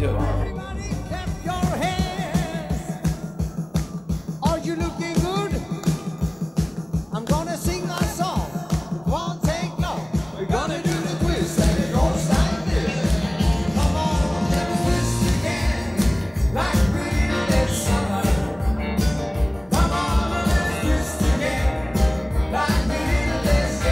就完。